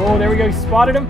Oh, there we go. He spotted him.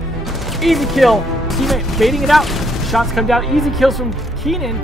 Easy kill. Teammate baiting it out. Shots come down. Easy kills from Keenan.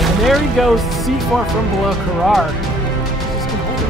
And there he goes. C4 from below it.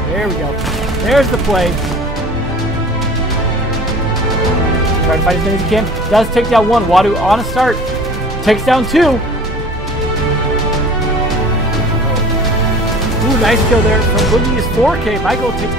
There we go. There's the play. Try to fight as many as he can. Does take down one. Wadu on a start. Takes down two. Nice kill there from Boogie is 4K. Michael takes.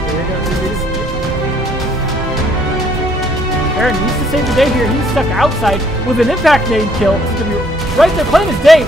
Aaron needs to save the day here. He's stuck outside with an impact nade kill. He's gonna be right there playing his day.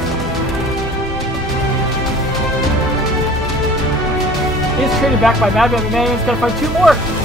Is traded back by Madman. Madman's gonna find two more.